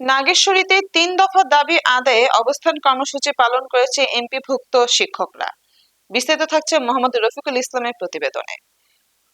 নাগেশ্বরীতে তিন দফা দাবি আদায়ে অবস্থান কর্মসূচি পালন করেছে এমপিভুক্ত শিক্ষকরা। বিস্তারিত থাকছে মোহাম্মদ রফিকুল ইসলামের প্রতিবেদনে।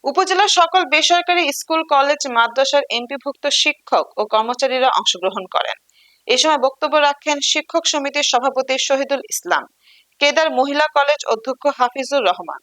উপজেলার সকল বেসরকারি স্কুল, কলেজ, মাদ্রাসার এমপিভুক্ত শিক্ষক ও কর্মচারীরা অংশগ্রহণ করেন। এ সময় বক্তব্য রাখেন শিক্ষক সমিতির সভাপতি শহীদুল ইসলাম, কেদার মহিলা কলেজ অধ্যক্ষ হাফিজুর রহমান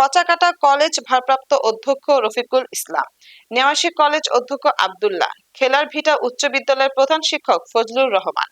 কচাকাটা কলেজ ভারপ্রাপ্ত অধ্যক্ষ রফিকুল ইসলাম। নেওয়াশী কলেজ অধ্যক্ষ আব্দুল্লাহ। খেলার ভিটা উচ্চ বিদ্যালয়ের প্রধান শিক্ষক ফজলুর রহমান।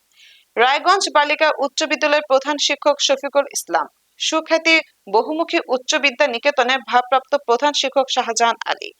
রায়গঞ্জ বালিকা উচ্চ বিদ্যালয়ের প্রধান শিক্ষক শফিকুল ইসলাম। সুখ্যাতি বহুমুখী উচ্চ বিদ্যা নিকেতনের ভারপ্রাপ্ত প্রধান শিক্ষক শাহজাহান আলী।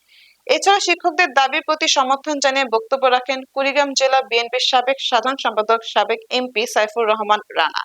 এছাড়া শিক্ষকদের দাবির প্রতি সমর্থন জানিয়ে বক্তব্য রাখেন কুড়িগ্রাম জেলা বিএনপির সাবেক সাধারণ সম্পাদক, সাবেক এমপি সাইফুর রহমান রানা।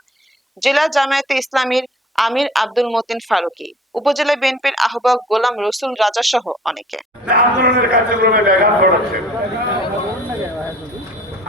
জেলা জামায়াতে ইসলামীর আমির আব্দুল মতিন ফারুকী। উপজেলা বিএনপির আহ্বায়ক গোলাম রসুল রাজা সহ অনেকে। আন্দোলনের কার্যক্রমে ব্যাঘাত ঘটাচ্ছে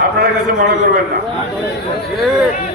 আপনারা কিছু মনে করবেন না।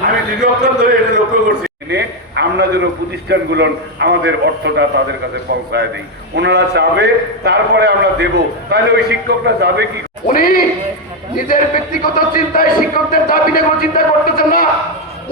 আমি দীর্ঘক্ষণ ধরে এটা লক্ষ্য করছি আমরা যেন প্রতিষ্ঠানগুলো আমাদের অর্থটা তাদের কাছে পৌঁছায় দিই। ওনারা চাবে তারপরে আমরা দেব। তাহলে ওই শিক্ষকরা যাবে কি? উনি নিজের ব্যক্তিগত চিন্তায় শিক্ষকদের দাবি নিয়ে কোনো চিন্তা করতেছেন না।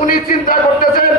উনি চিন্তা করতেছেন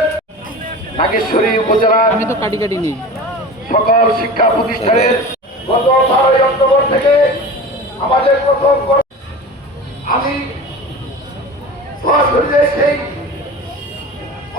নাগেশ্বরী উপজেলার আমি তো কাটি কাটি নেই। সকল শিক্ষা প্রতিষ্ঠানের গত বারোই অক্টোবর থেকে আমাদের প্রথম আমি সরাসরি সেই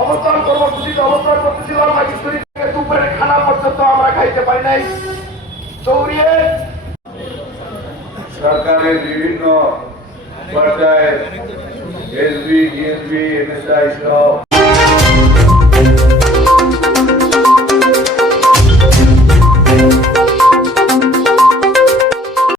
অবস্থান কর্মসূচিতে অবস্থান করতেছিলাম নাগেশ্বরী থেকে দুপুরের খানা পর্যন্ত আমরা খাইতে পারি নাই। দৌড়িয়ে সরকারের বিভিন্ন পর্যায়ে এসবি ডিএসবি এনএসআই সহ